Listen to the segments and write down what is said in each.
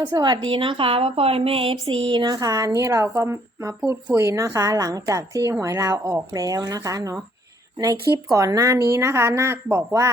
ก็สวัสดีนะคะพ่อพ่อยแม่เอฟซีนะคะ นี่เราก็มาพูดคุยนะคะ หลังจากที่หวยลาวออกแล้วนะคะเนาะในคลิปก่อนหน้านี้นะคะ นาคบอกว่า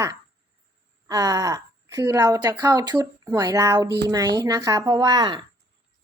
อ่าคือเราจะเข้าชุดหวยลาวดีไหมนะคะ เพราะว่า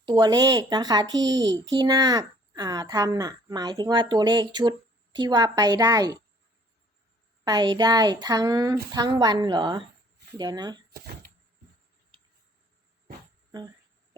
ตัวเลขนะคะที่ที่นาคอ่าทำน่ะ หมายถึงว่าตัวเลขชุดที่ว่าไปได้ ไปได้ทั้งทั้งวันเหรอ เดี๋ยวนะ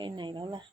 ไปไหนแล้วล่ะ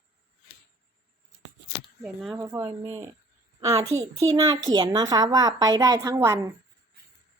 เดี๋ยวนะพ่อพ่อแม่ อ่าที่ที่หน้าเขียนนะคะ ว่าไปได้ทั้งวัน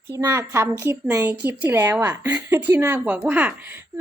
ที่นาทำคลิปในคลิปที่แล้วอะ่ะ ที่นาบอกว่า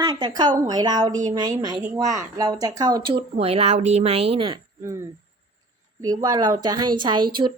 น่าจะเข้าหวยลาวดีไหมหมายถึงว่า เราจะเข้าชุดหวยลาวดีไหมน่ะ อืม หรือว่าเราจะให้ใช้ชุด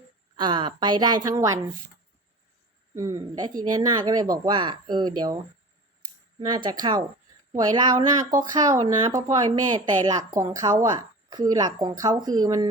อ่า ไปได้ทั้งวัน อืม และทีนี้นาก็เลยบอกว่า เออ เดี๋ยว น่าจะเข้า หวยลาวหน้าก็เข้านะพ่อพ่อแม่แต่หลักของเขาอะ คือหลักของเขาคือมัน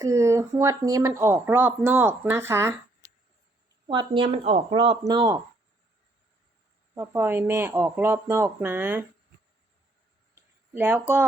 คืองวดนี้มันออกรอบนอกนะคะงวดนี้มันออกรอบนอกพ่อพ่อแม่ออกรอบนอกนะ แล้วก็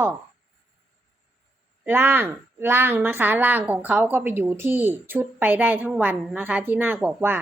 ล่างล่างนะคะ ล่างของเขาก็ไปอยู่ที่ชุดไปได้ทั้งวันนะคะ ที่นาคบอกว่า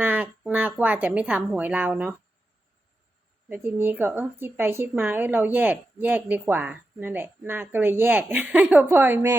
นาคนาคว่าจะไม่ทำหวยลาวเนาะ แล้วทีนี้ก็เออคิดไปคิดมาเออเราแยกแยกดีกว่า นั่นแหละนาก็เลยแยกให้พ่อพ่อแม่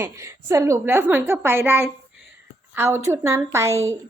สรุปแล้วมันก็ไปได้ เอาชุดนั้นไป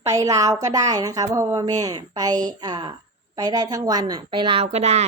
ไปลาวก็ได้นะคะพ่อพ่อแม่ไปอ่าไปได้ทั้งวันอะ ไปลาวก็ได้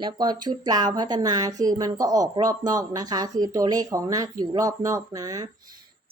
แล้วก็ชุดลาวพัฒนาคือมันก็ออกรอบนอกนะคะ คือตัวเลขของนาคอยู่รอบนอกนะ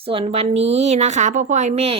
ส่วนวันนี้นะคะพ่อพ่อแม่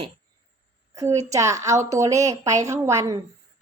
คือจะเอาตัวเลขไปทั้งวัน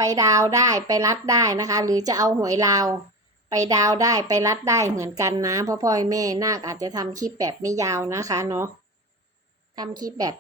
ไปดาวได้ไปรัดได้นะคะ หรือจะเอาหวยลาวไปดาวได้ไปรัดได้เหมือนกันนะพ่อพ่อแม่นาคอาจจะทำคลิปแบบไม่ยาวนะคะเนาะทำคลิปแบบ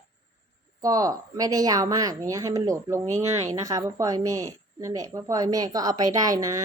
ก็ไม่ได้ยาวมากอย่างเงี้ยให้มันโหลดลงง่าย ๆ นะคะพ่อพ่อแม่นั่นแหละพ่อพ่อแม่ก็เอาไปได้นะ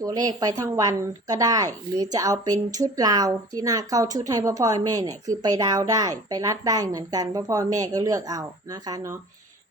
ตัวเลขไปทั้งวันก็ได้ หรือจะเอาเป็นชุดลาวที่น่าเข้าชุดให้พ่อพ่อแม่เนี่ยคือไปดาวได้ไปรัดได้เหมือนกันพ่อพ่อแม่ก็เลือกเอานะคะเนาะ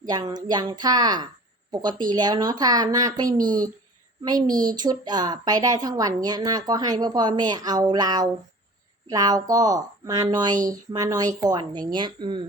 อย่างอย่างถ้าปกติแล้วเนาะถ้านาคไม่มีไม่มีชุดอ่าไปได้ทั้งวันเนี้ยนาคก็ให้พ่อพ่อแม่เอาลาวลาวก็มาหน่อยมาหน่อยก่อนอย่างเงี้ย อืม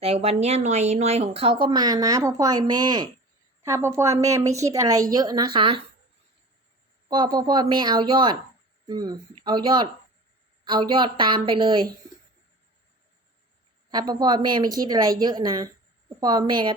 แต่วันเนี้ยหน่อยหน่อยของเขาก็มานะพ่อพ่อแม่ ถ้าพ่อพ่อแม่ไม่คิดอะไรเยอะนะคะ ก็พ่อพ่อแม่เอายอด อืม เอายอด เอายอดตามไปเลย ถ้าพ่อพ่อแม่ไม่คิดอะไรเยอะนะพ่อพ่อแม่ก็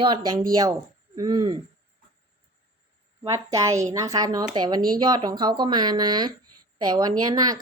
ยอดอย่างเดียว อืม วัดใจนะคะเนาะแต่วันนี้ยอดของเขาก็มานะ แต่วันนี้นาค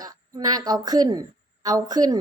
นาคเอาขึ้น เอาขึ้น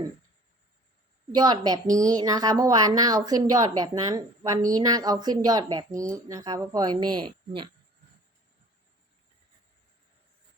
ยอดแบบนี้นะคะ เมื่อวานนาคเอาขึ้นยอดแบบนั้น วันนี้นาคเอาขึ้นยอดแบบนี้นะคะพ่อพ่อแม่ เนี่ย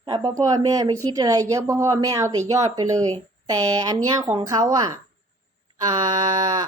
ถ้าพ่อพ่อแม่ไม่คิดอะไร เยอะพ่อพ่อแม่เอาแต่ยอดไปเลย แต่อันเนี้ยของเขาอะ อ่า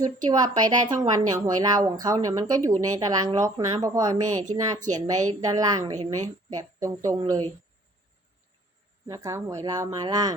ชุดที่ว่าไปได้ทั้งวันเนี่ยหวยลาวของเขาเนี่ยมันก็อยู่ในตารางล็อกนะพ่อพ่อแม่ที่หน้าเขียนไว้ด้านล่างเลยเห็นไหมแบบตรงๆเลยนะคะหวยลาวมาล่าง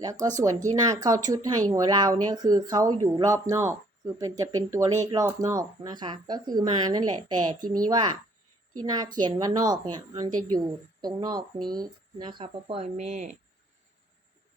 แล้วก็ส่วนที่หน้าเข้าชุดให้หวยลาวเนี่ยคือเขาอยู่รอบนอก คือเป็นจะเป็นตัวเลขรอบนอกนะคะ ก็คือมานั่นแหละ แต่ทีนี้ว่าที่หน้าเขียนว่านอกเนี่ย มันจะอยู่ตรงนอกนี้นะคะพ่อพ่อแม่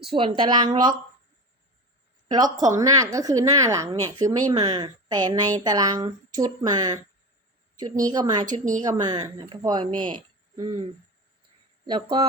ส่วนตารางล็อก ล็อกของหน้าก็คือหน้าหลังเนี่ยคือไม่มา แต่ในตารางชุดมา ชุดนี้ก็มาชุดนี้ก็มานะพ่อพ่อแม่ อืม แล้วก็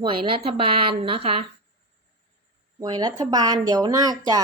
หวยรัฐบาลนะคะหวยรัฐบาลเดี๋ยวนาคจะ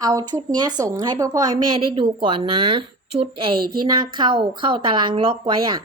เอาชุดเนี้ยส่งให้พ่อพ่อแม่ได้ดูก่อนนะ ชุดไอ้ที่นาคเข้าเข้าตารางล็อกไว้อะ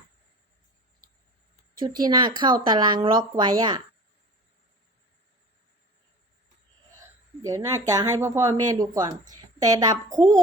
ชุดที่นาคเข้าตารางล็อกไว้อะ เดี๋ยวหน้าคจะให้พ่อพ่อแม่ดูก่อน แต่ดับคู่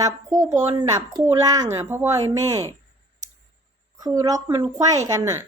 ดับคู่บน ดับคู่ล่างอะพ่อพ่อแม่ คือล็อกมันไขว้กันน่ะ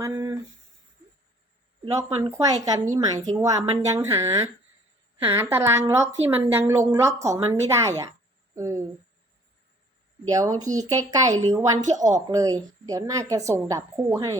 มันล็อกมันไขว้กันนี่หมายถึงว่ามันยังหา หาตารางล็อกที่มันยังลงล็อกของมันไม่ได้อะเออเดี๋ยวบางทีใกล้ๆหรือวันที่ออกเลย เดี๋ยวนาจะส่งดับคู่ให้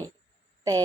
แต่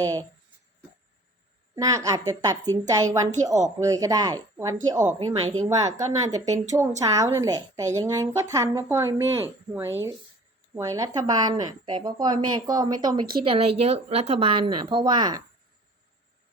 นาคอาจจะตัดสินใจวันที่ออกเลยก็ได้ วันที่ออกนี่หมายถึงว่าก็น่าจะเป็นช่วงเช้านั่นแหละ แต่ยังไงมันก็ทันว่าพ่อแม่หวยหวยรัฐบาลน่ะ แต่พ่อพ่อแม่ก็ไม่ต้องไปคิดอะไรเยอะรัฐบาลน่ะ เพราะว่า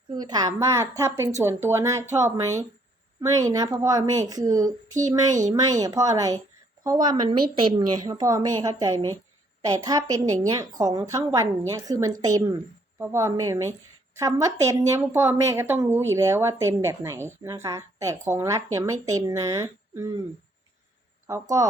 คือถามว่าถ้าเป็นส่วนตัวน่าชอบไหมไม่นะพ่อพ่อแม่คือที่ไม่ไม่อะเพราะอะไร เพราะว่ามันไม่เต็มไงพ่อพ่อแม่เข้าใจไหมแต่ถ้าเป็นอย่างเงี้ยของทั้งวันอย่างเงี้ยคือมันเต็มพ่อพ่อแม่ไหม คำว่าเต็มเนี่ยพ่อแม่ก็ต้องรู้อยู่แล้วว่าเต็มแบบไหนนะคะ แต่ของรัฐเนี่ยไม่เต็มนะ อืมเขาก็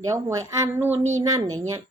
เดี๋ยวหวยอันนู่นนี่นั่นอย่างเงี้ย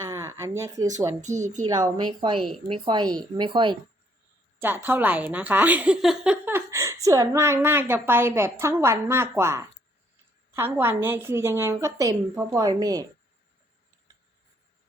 อ่า อันเนี้ยคือส่วนที่ที่เราไม่ค่อยไม่ค่อย ไม่ค่อยจะเท่าไหร่นะคะ ส่วนมากน่าจะไปแบบทั้งวันมากกว่า ทั้งวันเนี่ยคือยังไงมันก็เต็มพ่อพ่อยแม่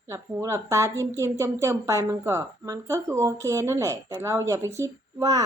หลับหูหลับตาจิ้มจิ้มเจิมเจิมไปมันก็ มันก็คือโอเคนั่นแหละ แต่เราอย่าไปคิดว่า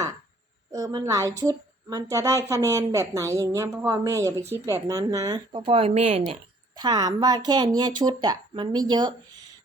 เออมันหลายชุด มันจะได้คะแนนแบบไหนอย่างเงี้ยพ่อพ่อแม่อย่าไปคิดแบบนั้นนะพ่อพ่อแม่เนี่ย ถามว่าแค่เนี้ยชุดอะมันไม่เยอะ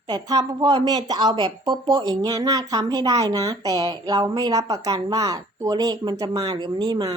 แต่ถ้าพ่อพ่อแม่จะเอาแบบโป๊ะๆอย่างเงี้ยน่าทำให้ได้นะ แต่เราไม่รับประกันว่าตัวเลขมันจะมาหรือมันไม่มา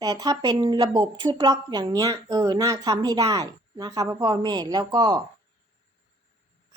แต่ถ้าเป็นระบบชุดล็อกอย่างเงี้ย เออน่าทำให้ได้นะคะพ่อพ่อแม่แล้วก็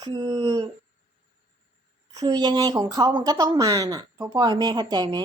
คือ คือยังไงของเขามันก็ต้องมาน่ะพ่อพ่อแม่เข้าใจไหม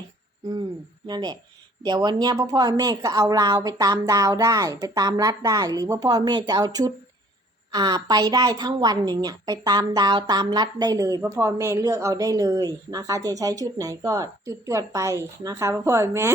อืมนั่นแหละ เดี๋ยววันเนี้ยพ่อพ่อแม่ก็เอาราวไปตามดาวได้ ไปตามรัดได้ หรือพ่อพ่อแม่จะเอาชุด อ่า ไปได้ทั้งวันอย่างเงี้ย ไปตามดาวตามรัดได้เลยพ่อพ่อแม่เลือกเอาได้เลยนะคะ จะใช้ชุดไหนก็จุดจวดไปนะคะพ่อพ่อแม่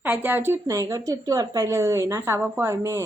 ใครจะเอาชุดไหนก็จุดจวดไปเลยนะคะพ่อพ่อแม่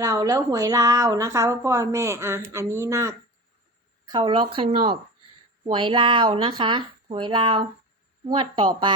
เราแล้วหวยลาวนะคะพ่อพ่อแม่อะ อันนี้นาคเข้าล็อกข้างนอก หวยลาวนะคะ หวยลาวงวดต่อไป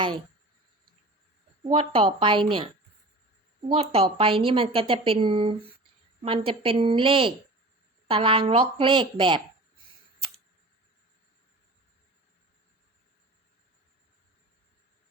งวดต่อไปเนี่ย งวดต่อไปนี่มันก็จะเป็น มันจะเป็นเลข ตารางล็อกเลขแบบ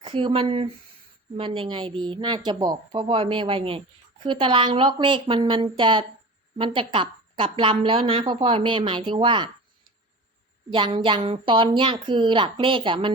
คือมัน มันยังไงดี น่าจะบอกพ่อพ่อแม่ว่าไง คือตารางล็อกเลขมันมันจะมันจะกลับกลับลำแล้วนะพ่อพ่อแม่หมายถึงว่า อย่างอย่างตอนเนี้ยคือหลักเลขอะ่ะ มัน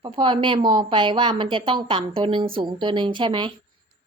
พ่อพ่อแม่มองไปว่ามันจะต้องต่ำตัวหนึ่งสูงตัวหนึ่งใช่ไหม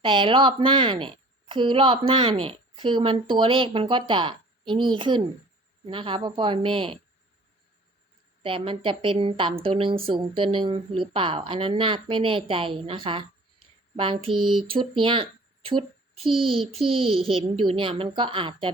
แต่รอบหน้าเนี่ย คือรอบหน้าเนี่ย คือมันตัวเลขมันก็จะไอ้นี่ขึ้นนะคะพ่อพ่อแม่ แต่มันจะเป็นต่ำตัวหนึ่งสูงตัวหนึ่งหรือเปล่า อันนั้นนาคไม่แน่ใจนะคะ บางทีชุดเนี้ย ชุดที่ที่เห็นอยู่เนี่ย มันก็อาจจะ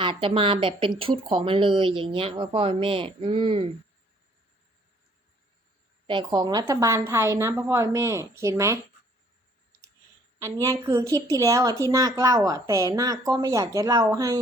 อาจจะมาแบบเป็นชุดของมันเลยอย่างเงี้ยพ่อพ่อแม่ อืม แต่ของรัฐบาลไทยนะพ่อพ่อแม่ เห็นไหมอันเนี้ยคือคลิปที่แล้วอะที่นาคเล่า อะ แต่นาคก็ไม่อยากจะเล่าให้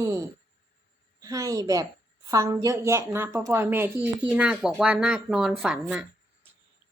ให้แบบฟังเยอะแยะนะพ่อพ่อแม่ที่ที่นาคบอกว่านาคนอนฝันน่ะ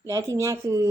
แล้วทีเนี้ยคือ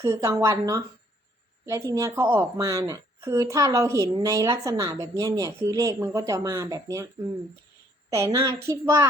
คือกลางวันเนาะ และทีเนี้ยเขาออกมาเนี่ยคือถ้าเราเห็นในลักษณะแบบเนี้ยเนี่ย คือเลขมันก็จะมาแบบเนี้ย อืม แต่น่าคิดว่า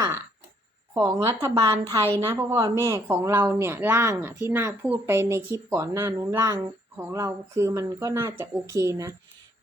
ของรัฐบาลไทยนะพ่อพ่อแม่ของเราเนี่ยล่างอะ ที่นาคพูดไปในคลิปก่อนหน้านู้นล่างของเราคือมันก็น่าจะโอเคนะ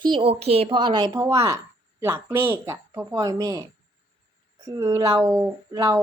ที่โอเค เพราะอะไรเพราะว่าหลักเลขอะพ่อพ่อแม่ คือเราเรา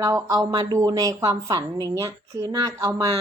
เราเอามาดูในความฝันอย่างเงี้ย คือนาคเอามา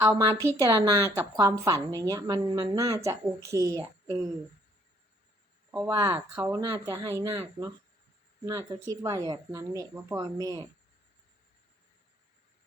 เอามาพิจารณากับความฝันอย่างเงี้ย มันมันน่าจะโอเคอะ่ะเออ เพราะว่าเขาน่าจะให้นาคเนาะนาคก็คิดว่าแบบนั้นเนี่ยว่าพ่อแม่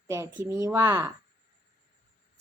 แต่ทีนี้ว่า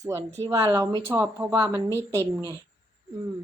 ส่วนที่ว่าเราไม่ชอบ เพราะว่ามันไม่เต็มไงอืม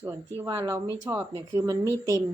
ส่วนที่ว่าเราไม่ชอบเนี่ย คือมันไม่เต็ม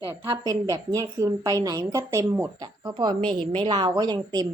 แต่ถ้าเป็นแบบเนี้ยคือมันไปไหนมันก็เต็มหมดอะ่ะพราะพ่อแม่เห็นไหมลาวก็ยังเต็ม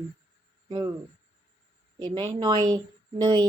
เออ เห็นไหมหนอยเนย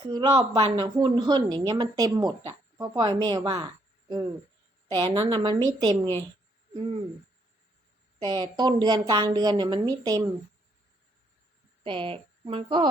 คือรอบวันอะหุ้นเฮิ่นอย่างเงี้ยมันเต็มหมดอะ่ะพ่อพ่อยแม่ว่า เออ แต่นั้นนะมันไม่เต็มไง อืม แต่ต้นเดือนกลางเดือนเนี่ยมันไม่เต็ม แต่มันก็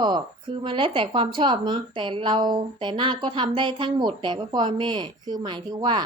คือมันแล้วแต่ความชอบเนาะแต่เราแต่หน้าก็ทำได้ทั้งหมด แต่ว่าพ่อแม่ คือหมายถึงว่า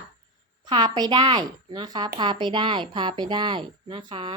พาไปได้นะคะ พาไปได้ พาไปได้นะคะ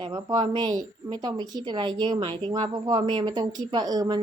แต่ว่าพ่อแม่ไม่ต้องไปคิดอะไรเยอะหมายถึงว่าพ่อพ่อแม่ไม่ต้องคิดว่าเออมัน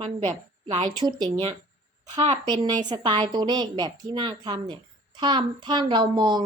มันแบบหลายชุดอย่างเงี้ย ถ้าเป็นในสไตล์ตัวเลขแบบที่นาคทำเนี่ย ถ้าถ้าเรามอง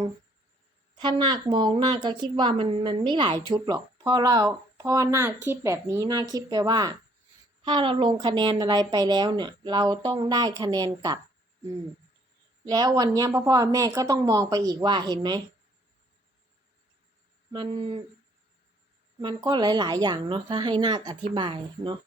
ถ้านาคมองนาคก็คิดว่ามันมันไม่หลายชุดหรอกเพราะเราเพราะว่านาคคิดแบบนี้นาคคิดไปว่า ถ้าเราลงคะแนนอะไรไปแล้วเนี่ย เราต้องได้คะแนนกลับ อืม แล้ววันเนี้ยพ่อพ่อแม่ก็ต้องมองไปอีกว่าเห็นไหม มัน มันก็หลาย ๆ อย่างเนาะถ้าให้นาคอธิบายเนาะ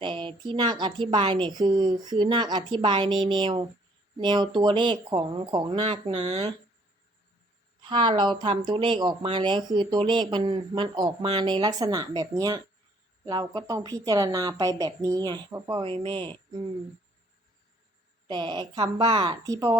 แต่ที่นาคอธิบายเนี่ยคือคือนาคอธิบายในแนว แนวตัวเลขของของนาคนะ ถ้าเราทำตัวเลขออกมาแล้ว คือตัวเลขมันมันออกมาในลักษณะแบบเนี้ย เราก็ต้องพิจารณาไปแบบนี้ไงพ่อพ่อแม่แม่ อืม แต่ไอ้คำว่าที่พ่อ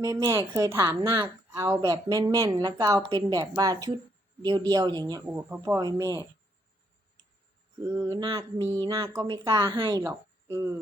แม่แม่เคยถามนาคเอาแบบแม่นๆแล้วก็เอาเป็นแบบว่าชุด เดียวๆอย่างเงี้ยโอ้พ่อพ่อแม่แม่ คือนาคมีนาคก็ไม่กล้าให้หรอกเออ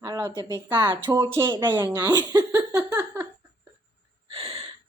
ถ้าเราจะไปกล้าโชว์เชะได้ยังไง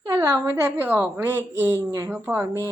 ก็เราไม่ได้ไปออกเลขเองไงพ่อพ่อแม่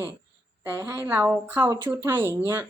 แต่ให้เราเข้าชุดให้อย่างเงี้ย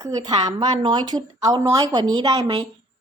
คือถามว่าน้อยชุดเอาน้อยกว่านี้ได้ไหม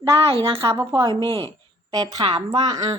ได้นะคะพ่อพ่อแม่ แต่ถามว่าอะ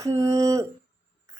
คือ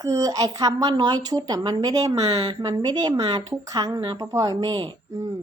คือไอ้คำว่าน้อยชุดอะมันไม่ได้มา มันไม่ได้มาทุกครั้งนะพ่อพ่อแม่ อืม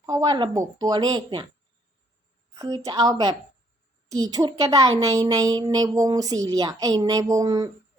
เพราะว่าระบบตัวเลขเนี่ย คือจะเอาแบบกี่ชุดก็ได้ในในในวงสี่เหลี่ยมเอ้ยในวง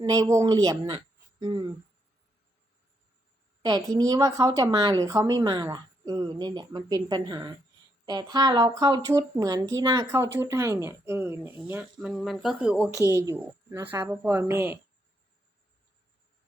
ในวงเหลี่ยมน่ะ อืม แต่ทีนี้ว่าเขาจะมาหรือเขาไม่มาล่ะเออเนี่ยเนี่ยมันเป็นปัญหา แต่ถ้าเราเข้าชุดเหมือนที่หน้าเข้าชุดให้เนี่ย เออเนี่ยอย่างเงี้ยมันมันก็คือโอเคอยู่นะคะพ่อพ่อแม่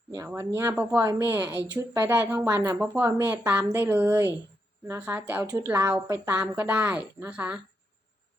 เนี่ยวันนี้พ่อพ่อแม่ไอชุดไปได้ทั้งวันอะพ่อพ่อแม่ตามได้เลยนะคะ จะเอาชุดลาวไปตามก็ได้นะคะ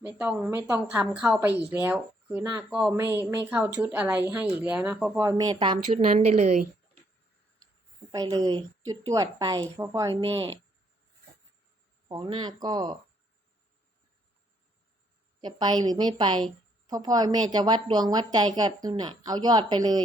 ไม่ต้องไม่ต้องทำเข้าไปอีกแล้ว คือหน้าก็ไม่ไม่เข้าชุดอะไรให้อีกแล้วนะพ่อพ่อแม่ตามชุดนั้นได้เลย ไปเลยจุดจวดไปพ่อพ่อแม่ ของหน้าก็ จะไปหรือไม่ไปพ่อพ่อแม่จะวัดดวงวัดใจกับนู่นน่ะ เอายอดไปเลย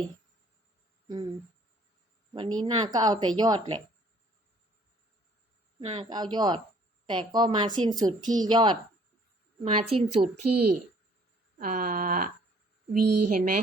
อืม วันนี้หน้าก็เอาแต่ยอดแหละ หน้าก็เอายอด แต่ก็มาสิ้นสุดที่ยอด มาสิ้นสุดที่อ่าวีเห็นไหม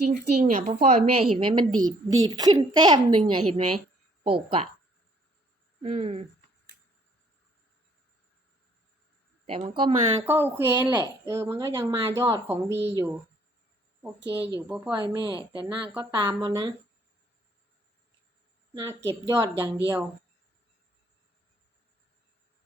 จริง ๆ อะพ่อพ่อแม่เห็นไหมมันดีดดีดขึ้นแต้มหนึ่งอะเห็นไหมปกอะ อืม แต่มันก็มาก็โอเคแหละ เออ มันก็ยังมายอดของวีอยู่ โอเคอยู่พ่อพ่อแม่ แต่หน้าก็ตามมานะ หน้าเก็บยอดอย่างเดียว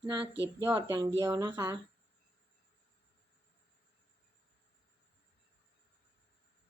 หน้าเก็บยอดอย่างเดียวนะคะ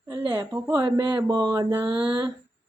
นั่นแหละพ่อพ่อแม่บอกนะ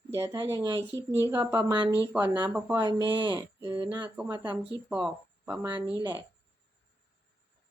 เดี๋ยวถ้ายังไงคลิปนี้ก็ประมาณนี้ก่อนนะพ่อพ่อแม่ เออหน้าก็มาทำคลิปบอกประมาณนี้แหละ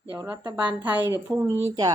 เดี๋ยวรัฐบาลไทยเดี๋ยวพรุ่งนี้จะ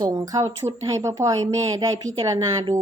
ส่งเข้าชุดให้พ่อพ่อแม่ได้พิจารณาดู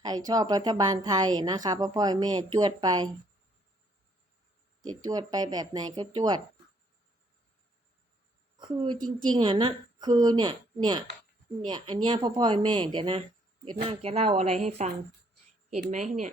ใครชอบรัฐบาลไทยนะคะพ่อพ่อแม่จวดไป จะจวดไปแบบไหนก็จวด คือจริง ๆอะนะคือเนี่ยเนี่ยเนี่ยอันเนี้ยพ่อพ่อแม่เดี๋ยวนะเดี๋ยวน่าจะเล่าอะไรให้ฟัง เห็นไหมเนี่ย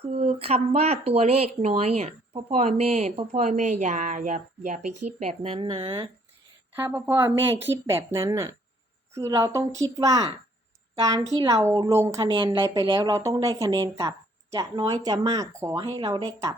คือคำว่าตัวเลขน้อยอะพ่อพ่อแม่พ่อพ่อแม่อย่าอย่าอย่าไปคิดแบบนั้นนะ ถ้าพ่อพ่อแม่คิดแบบนั้นน่ะ คือเราต้องคิดว่า การที่เราลงคะแนนอะไรไปแล้ว เราต้องได้คะแนนกลับ จะน้อยจะมากขอให้เราได้กลับ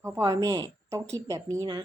พ่อพ่อแม่ต้องคิดแบบนี้นะ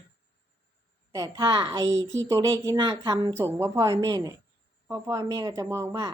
แต่ถ้าไอ้ที่ตัวเลขที่น่าทำส่งพ่อพ่อแม่เนี่ยพ่อพ่อแม่ก็จะมองว่า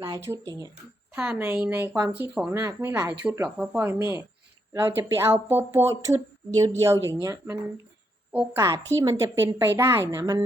หลายชุดอย่างเงี้ย ถ้าในในความคิดของนาคไม่หลายชุดหรอกพ่อพ่อแม่ เราจะไปเอาโป๊ะโป๊ะชุดเดียวๆอย่างเงี้ย มัน โอกาสที่มันจะเป็นไปได้นะมัน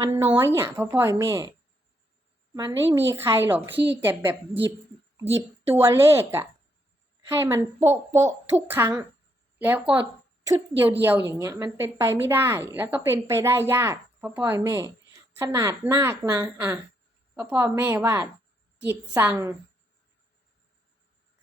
มันน้อยอะพ่อพ่อแม่ มันไม่มีใครหรอกที่จะแบบหยิบหยิบตัวเลขอะให้มันโป๊ะโป๊ะทุกครั้ง แล้วก็ชุดเดียวๆอย่างเงี้ย มันเป็นไปไม่ได้ แล้วก็เป็นไปได้ยากพ่อพ่อแม่ ขนาดนาคนะอะพ่อพ่อแม่ว่าจิตสั่ง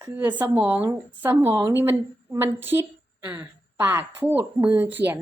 คือสมองสมองนี่มันมันคิด อะ ปากพูดมือเขียน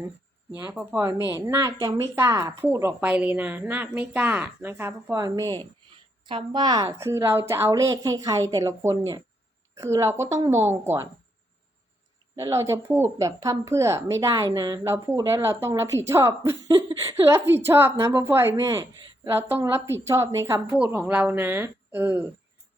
เนี่ยพ่อพ่อแม่นาคยังไม่กล้าพูดออกไปเลยนะนาคไม่กล้านะคะพ่อพ่อแม่คำว่าคือเราจะเอาเลขให้ใครแต่ละคนเนี่ย คือเราก็ต้องมองก่อน แล้วเราจะพูดแบบพร่ำเพื่อไม่ได้นะ เราพูดแล้วเราต้องรับผิดชอบ รับผิดชอบนะพ่อพ่อแม่ เราต้องรับผิดชอบในคำพูดของเรานะ เออ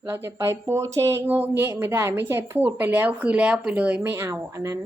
เราจะไปโปเชโงเงะไม่ได้ ไม่ใช่พูดไปแล้วคือแล้วไปเลยไม่เอา อันนั้น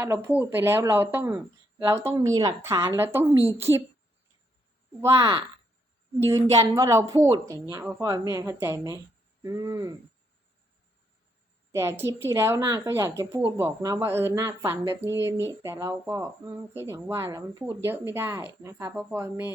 ถ้าเราพูดไปแล้วเราต้องเราต้องมีหลักฐานเราต้องมีคลิป ว่ายืนยันว่าเราพูดอย่างเงี้ยว่าพ่อแม่เข้าใจไหมอืมแต่คลิปที่แล้วนาคก็อยากจะพูดบอกนะ ว่าเออนาคฝันแบบนี้แบบนี้แต่เราก็ อืมก็อย่างว่าแหละมันพูดเยอะไม่ได้นะคะพ่อพ่อแม่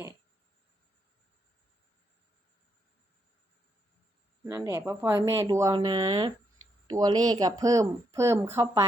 นั่นแหละพ่อพ่อแม่ดูเอานะ ตัวเลขอะเพิ่มเพิ่มเข้าไป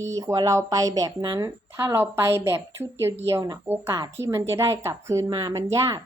ดีกว่าเราไปแบบนั้น ถ้าเราไปแบบชุดเดียวๆนะโอกาสที่มันจะได้กลับคืนมามันยาก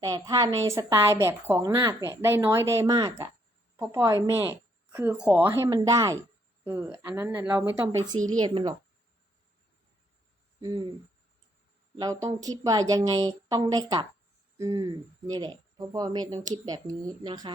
แต่ถ้าในสไตล์แบบของนาคเนี่ยได้น้อยได้มากอะ่ะพ่อพ่อยแม่คือขอให้มันได้เอออันนั้นน่ะเราไม่ต้องไปซีเรียสมันหรอก อืม เราต้องคิดว่ายังไงต้องได้กลับ อืมนี่แหละพ่อพ่อแม่ต้องคิดแบบนี้นะคะ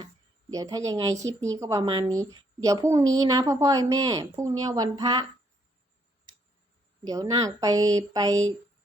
เดี๋ยวถ้ายังไงคลิปนี้ก็ประมาณนี้ เดี๋ยวพรุ่งนี้นะพ่อพ่อแม่ พรุ่งนี้วันพระ เดี๋ยวนาคไปไป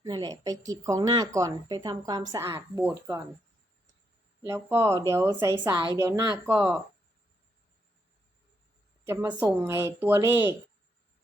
นั่นแหละ ไปกิจของนาคก่อน ไปทำความสะอาดโบสถ์ก่อน แล้วก็เดี๋ยวสายๆเดี๋ยวนาคก็ จะมาส่งไอ้ตัวเลข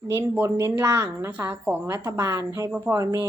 เน้นบนเน้นล่างนะคะ ของรัฐบาลให้พ่อพ่อแม่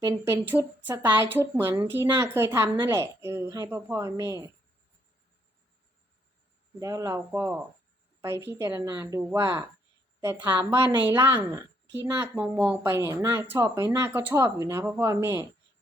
เป็นเป็นชุดสไตล์ชุดเหมือนที่นาคเคยทำนั่นแหละเออให้พ่อพ่อแม่ แล้วเราก็ไปพิจารณาดูว่า แต่ถามว่าในร่างอะ ที่นาคมองมองไปเนี่ยนาคชอบไหมนาคก็ชอบอยู่นะพ่อพ่อแม่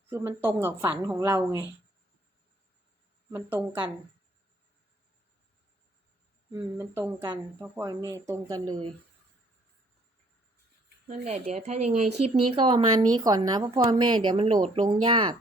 คือมันตรงกับฝันของเราไง มันตรงกัน อืม มันตรงกันพ่อพ่อแม่ตรงกันเลยนั่นแหละเดี๋ยวถ้ายังไงคลิปนี้ก็ประมาณนี้ก่อนนะพ่อพ่อแม่เดี๋ยวมันโหลดลงยาก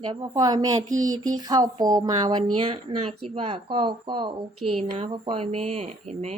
แล้วพ่อพ่อแม่ที่ที่เข้าโปรมาวันเนี้ยนาคิดว่าก็ก็โอเคนะพ่อพ่อแม่เห็นไหม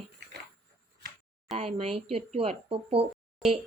ได้ไหมจวดจวดปุ๊ปุ๊เป๊ะ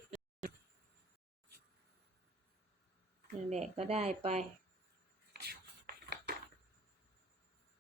นั่นแหละก็ได้ไป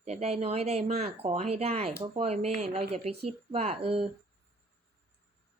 จะได้น้อยได้มากขอให้ได้พ่อพ่อแม่เราอย่าไปคิดว่า เออ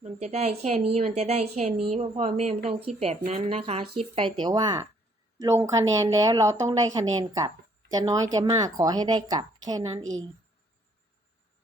มันจะได้แค่นี้มันจะได้แค่นี้พ่อพ่อแม่ไม่ต้องคิดแบบนั้นนะคะ คิดไปแต่ว่า ลงคะแนนแล้วเราต้องได้คะแนนกลับ จะน้อยจะมากขอให้ได้กลับแค่นั้นเอง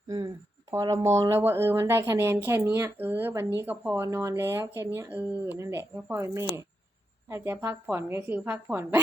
อืม อเรามองแล้วว่าเออมันได้คะแนนแค่เนี้ยเออ วันนี้ก็พอนอนแล้วแค่เนี้ยเออ นั่นแหละพ่อพ่อแม่ ถ้าจะพักผ่อนก็คือพักผ่อนไป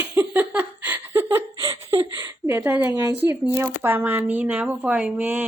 เดี๋ยวถ้ายังไงคลิปนี้ประมาณนี้นะพ่อพ่อแม่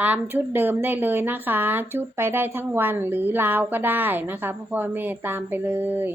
ตามชุดเดิมได้เลยนะคะ ชุดไปได้ทั้งวันหรือลาวก็ได้นะคะพ่อพ่อแม่ตามไปเลย